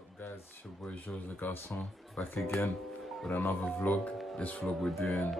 up guys, it's your boy Georges Le Garçon back again with another vlog. This vlog we're doing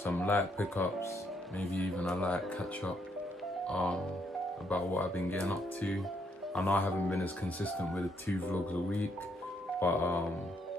some light pickups, maybe even a light catch up um, about what I've been getting up to. I know I haven't been as consistent with the two vlogs a week, but um,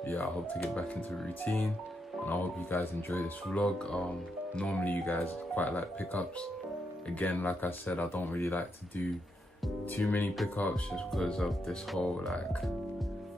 yeah, I hope to get back into routine and I hope you guys enjoy this vlog. Um, normally you guys quite like pickups. Again, like I said, I don't really like to do too many pickups just because of this whole like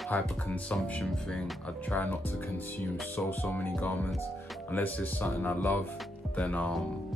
hyper consumption thing. I try not to consume so so many garments unless it's something I love. Then um,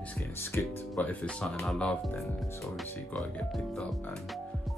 it's getting skipped. But if it's something I love, then it's obviously got to get picked up and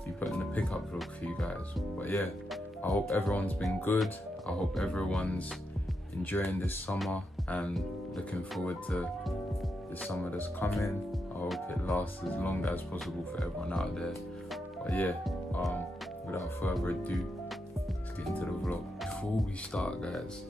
be put in the pickup vlog for you guys. But yeah, I hope everyone's been good. I hope everyone's enjoying this summer and looking forward to the summer that's coming. I hope it lasts as long as possible for everyone out there. But yeah, um, without further ado, get into the vlog. Before we start, guys,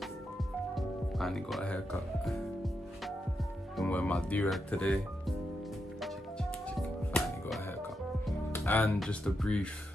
finally got a haircut. Been wearing my do-rag today. Check. Finally got a haircut. And just a brief,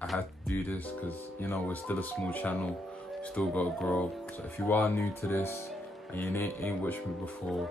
I had to do this because you know we're still a small channel, we still gotta grow. So if you are new to this and you ain't, ain't watched me before,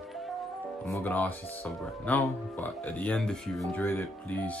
I'm not gonna ask you to sub right now, but at the end, if you've enjoyed it, please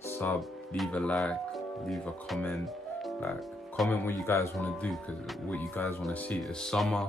sub, leave a like, leave a comment, like comment what you guys want to do, because what you guys want to see is summer.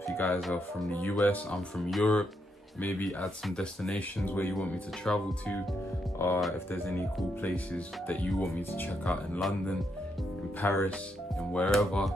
If you guys are from the US, I'm from Europe. Maybe add some destinations where you want me to travel to, or if there's any cool places that you want me to check out in London, in Paris, and wherever.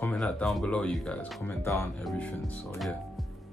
Comment that down below, you guys. Comment down everything. So yeah,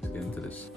let's get into this.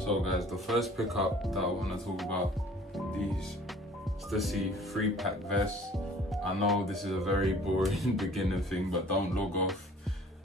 So guys, the first pickup that I want to talk about these Stussy free pack vests. I know this is a very boring beginning thing, but don't log off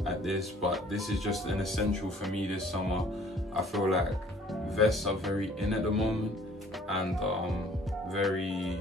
at this. But this is just an essential for me this summer. I feel like vests are very in at the moment, and um, very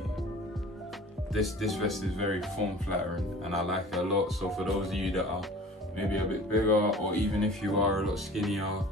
this this vest is very form flattering, and I like it a lot. So for those of you that are maybe a bit bigger, or even if you are a lot skinnier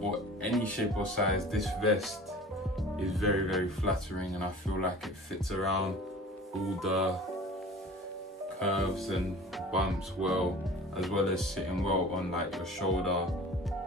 or any shape or size, this vest is very, very flattering and I feel like it fits around all the curves and bumps well, as well as sitting well on like your shoulder.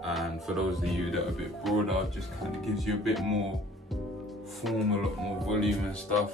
And for those of you that are a bit broader, just kind of gives you a bit more form, a lot more volume and stuff.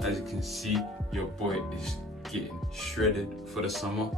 As you can see, your boy is getting shredded for the summer.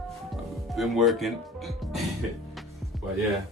I've been working, but yeah,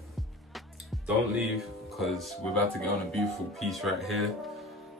don't leave because we're about to get on a beautiful piece right here.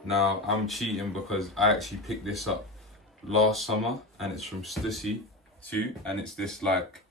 Now I'm cheating because I actually picked this up last summer and it's from Stussy too and it's this like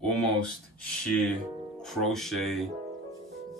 almost sheer crochet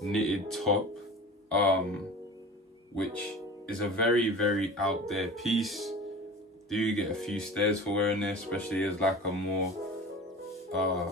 knitted top um which is a very very out there piece do you get a few stares for wearing this especially as like a more uh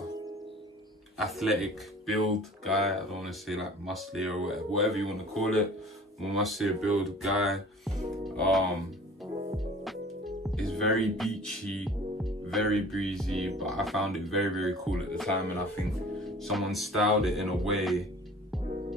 athletic build guy. I don't want to say like muscly or whatever, whatever you want to call it. More muscular build guy. Um, it's very beachy, very breezy, but I found it very very cool at the time, and I think someone styled it in a way.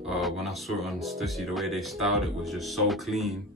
Uh, when I saw it on Stussy, the way they styled it was just so clean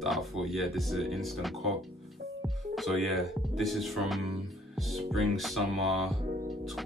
that I thought, yeah, this is an instant cop. So yeah, this is from spring summer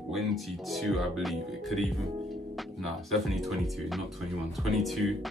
22, I believe. It could even, no, it's definitely 22, not 21, 22.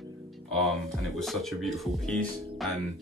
Um, and it was such a beautiful piece. And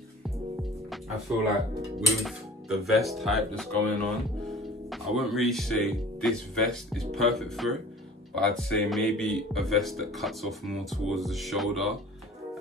I feel like with the vest type that's going on, I wouldn't really say this vest is perfect for it, but I'd say maybe a vest that cuts off more towards the shoulder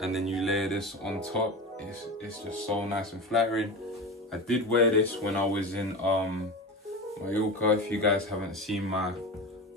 and then you layer this on top. It's, it's just so nice and flattering. I did wear this when I was in um, Mallorca. If you guys haven't seen my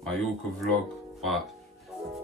Mallorca vlog, but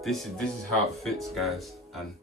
this is this is how it fits, guys, and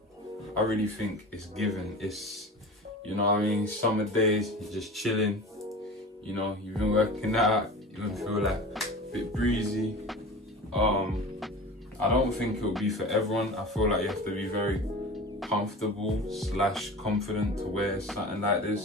I really think it's given. It's you know I mean summer days you're just chilling. You know you've been working out. You don't feel like a bit breezy. Um, I don't think it'll be for everyone. I feel like you have to be very comfortable slash confident to wear something like this.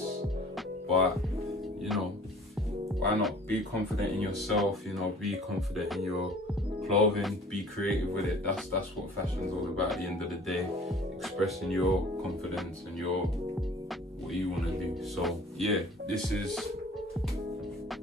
But you know, why not be confident in yourself you know be confident in your clothing be creative with it that's that's what fashion's all about at the end of the day expressing your confidence and your what you want to do so yeah this is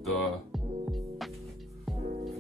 the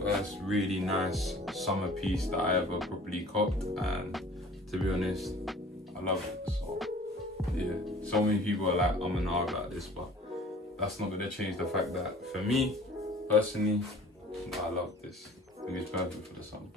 first really nice summer piece that I ever properly copped, and to be honest, I love it. So yeah, so many people are like, I'm an R about this, but that's not gonna change the fact that for me personally, I love this. I think it's perfect for the summer.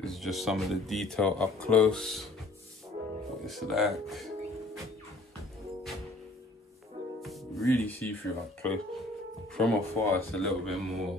This is just some of the detail up close. What it's like. Really see through up close. From afar, it's a little bit more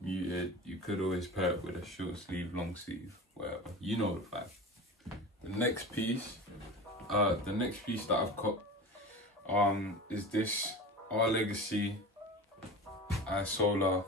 muted. You could always pair it with a short sleeve, long sleeve, whatever. You know the vibe. The next piece, uh, the next piece that I've got, um, is this Our Legacy Isola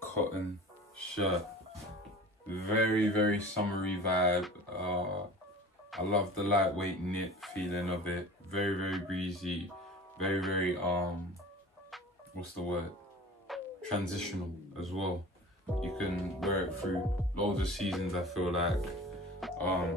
cotton shirt. Very, very summery vibe. Uh, I love the lightweight knit feeling of it. Very, very breezy. Very, very um, what's the word? Transitional as well. You can wear it through loads of seasons. I feel like um,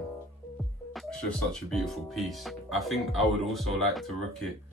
it's just such a beautiful piece. I think I would also like to rock it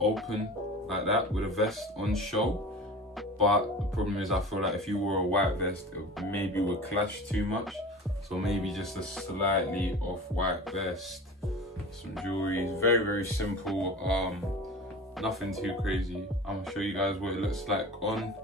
open like that with a vest on show. But the problem is, I feel like if you wore a white vest, it maybe would clash too much. So maybe just a slightly off-white vest, some jewelry. Very, very simple. Um, nothing too crazy. I'm gonna show you guys what it looks like on.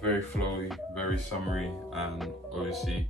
Very flowy, very summery, and obviously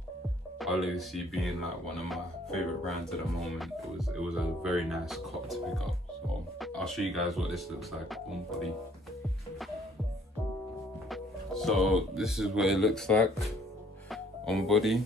legacy being like one of my favorite brands at the moment. It was it was a very nice cop to pick up. So I'll show you guys what this looks like on body. So this is what it looks like on body.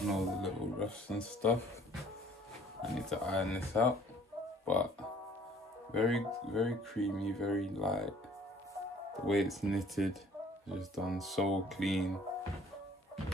And all the little rust and stuff. I need to iron this out, but very, very creamy, very light. The way it's knitted just done so clean.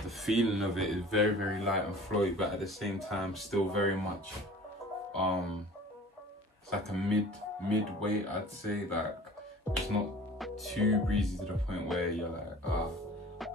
The feeling of it is very, very light and flowy, but at the same time, still very much, um, it's like a mid, mid weight, I'd say. Like, it's not too breezy to the point where you're like, ah,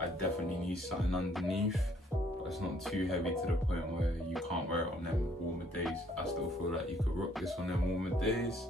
I definitely need something underneath. But it's not too heavy to the point where you can't wear it on them warmer days. I still feel like you could rock this on them warmer days.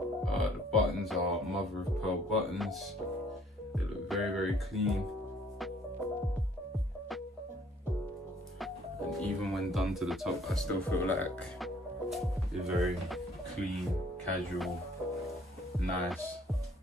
Uh, the buttons are mother of pearl buttons. They look very, very clean. And even when done to the top, I still feel like it's very clean, casual, nice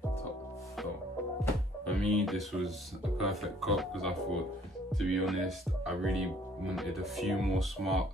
top. So for me, this was a perfect cop because I thought, to be honest, I really wanted a few more smart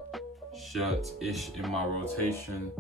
shirts-ish in my rotation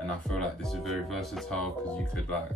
and I feel like this is very versatile because you could like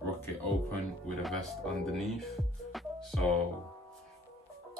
rock it open with a vest underneath. So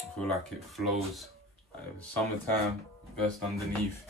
I feel like it flows. Uh, summertime vest underneath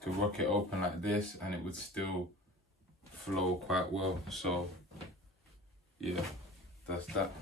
could rock it open like this and it would still flow quite well. So yeah that's that.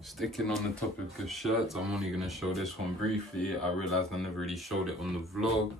Sticking on the topic of the shirts i'm only going to show this one briefly. I realized i never really showed it on the vlog.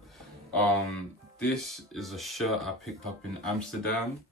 Um this is a shirt I picked up in Amsterdam.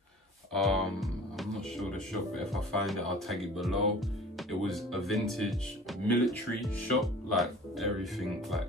Um, I'm not sure the shop, but if I find it, I'll tag it below. It was a vintage military shop, like everything like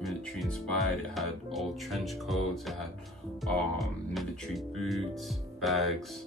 military inspired. It had old trench coats, it had um, military boots, bags,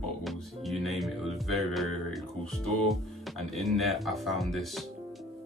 bottles, you name it. It was a very, very, very cool store. And in there, I found this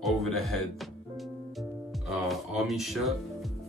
over the head uh, army shirt,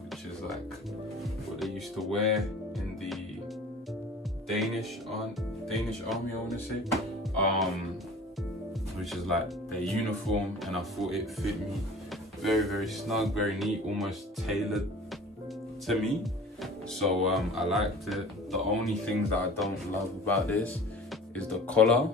which is like they used to wear in the Danish on Danish army, I want to say, um, which is like their uniform, and I thought it fit me very, very snug, very neat, almost tailored to me. So um, I liked it. The only things that I don't love about this is the collar,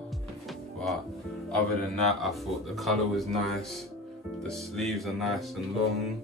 but other than that, I thought the color was nice. The sleeves are nice and long,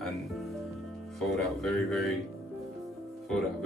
and fold out very, very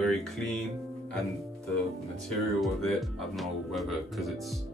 very clean and the material of it, I don't know whether because it's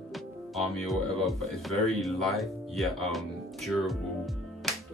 army or whatever, but it's very light yet um durable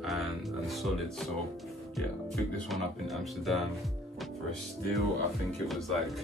and, and solid. So yeah, I picked this one up in Amsterdam for a steal. I think it was like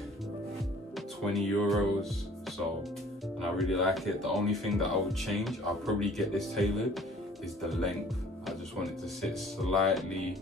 20 euros. So and I really like it. The only thing that I would change, I'll probably get this tailored, is the length. I just want it to sit slightly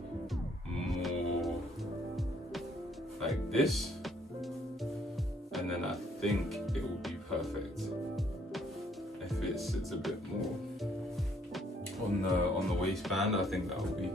this and then I think it will be perfect if it sits a bit more on the on the waistband. I think that would be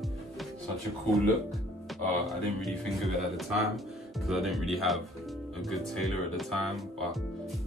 such a cool look. Uh, I didn't really think of it at the time because I didn't really have a good tailor at the time, but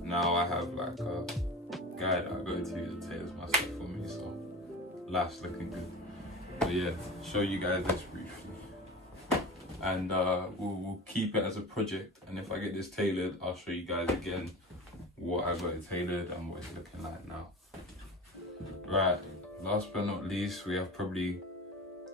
now I have like a guy that I go to that tailors my stuff for me, so life's looking good. But yeah, show you guys this briefly. And uh, we'll, we'll keep it as a project. And if I get this tailored, I'll show you guys again what I got it tailored and what it's looking like now. Right, last but not least, we have probably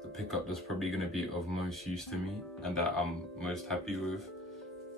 the pickup that's probably going to be of most use to me and that I'm most happy with.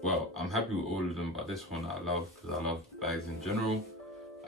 Well, I'm happy with all of them, but this one I love because I love bags in general.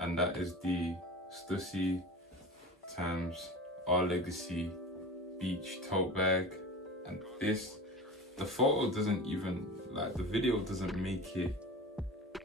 And that is the Stussy times Our Legacy beach tote bag. And this, the photo doesn't even, like the video doesn't make it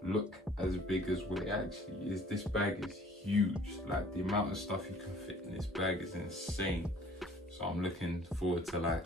look as big as what it actually is. This bag is huge. Like the amount of stuff you can fit in this bag is insane. So I'm looking forward to like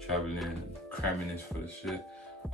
traveling and cramming this for the shit.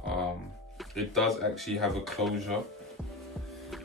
Um, it does actually have a closure,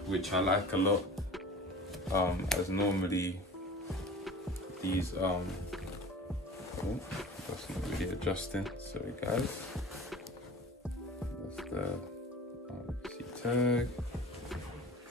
which I like a lot. Um, as normally these um, oh, that's not really adjusting. Sorry guys. That's the um, tag.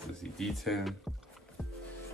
The D10.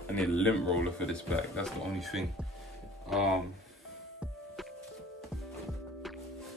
I need a lint roller for this bag. That's the only thing. Um,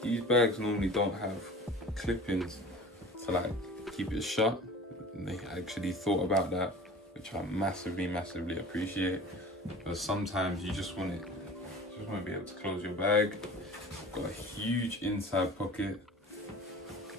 these bags normally don't have clippings to like keep it shut. And they actually thought about that, which I massively, massively appreciate. But sometimes you just want it, just want to be able to close your bag. Got a huge inside pocket.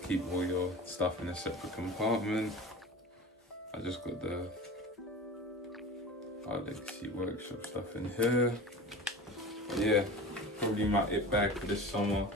Keep all your stuff in a separate compartment. I just got the our legacy workshop stuff in here. Yeah, probably my it bag for this summer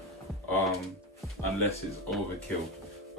um, unless it's overkill.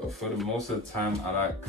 But for the most of the time, I like,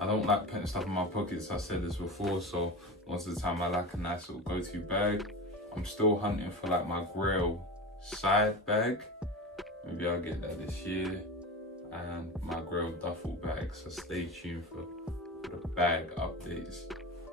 I don't like putting stuff in my pockets. I said this before, so most of the time I like a nice little go-to bag. I'm still hunting for like my Grail side bag. Maybe I'll get that this year. And my Grail duffel bag. So stay tuned for, the bag updates.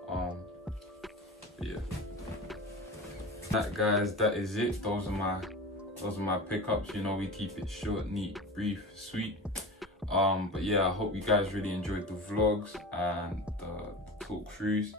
Um, yeah. That guys, that is it. Those are my those are my pickups you know we keep it short neat brief sweet um but yeah i hope you guys really enjoyed the vlogs and the talk throughs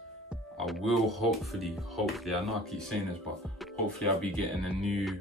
i will hopefully hopefully i know i keep saying this but hopefully i'll be getting a new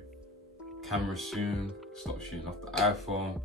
camera soon stop shooting off the iphone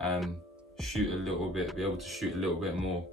and shoot a little bit be able to shoot a little bit more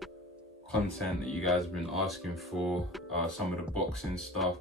content that you guys have been asking for uh, some of the boxing stuff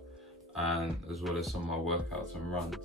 and as well as some of my workouts and runs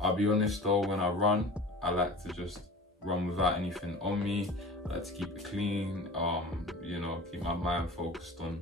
I'll be honest though, when I run, I like to just run without anything on me. I like to keep it clean, um, you know, keep my mind focused on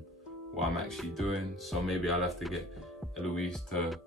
what I'm actually doing. So maybe I'll have to get Eloise to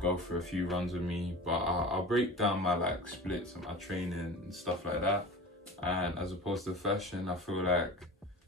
go for a few runs with me, but I'll, I'll break down my like splits and my training and stuff like that. And as opposed to fashion, I feel like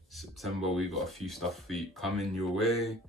September we got a few stuff coming your way.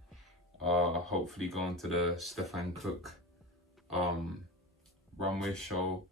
Uh, hopefully going to the Stefan Cooke um, runway show.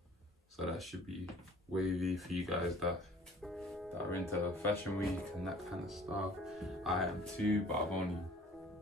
So that should be wavy for you guys that that are into fashion week and that kind of stuff. I am too, but I've only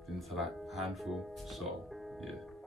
been to like a handful. So yeah.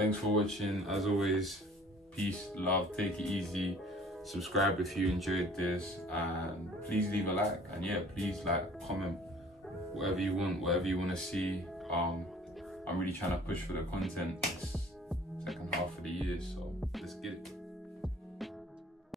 Thanks for watching. As always, peace, love, take it easy. Subscribe if you enjoyed this and please leave a like and yeah, please like, comment, whatever you want, whatever you want to see. Um, I'm really trying to push for the content. It's, second half of the year. So let's get it.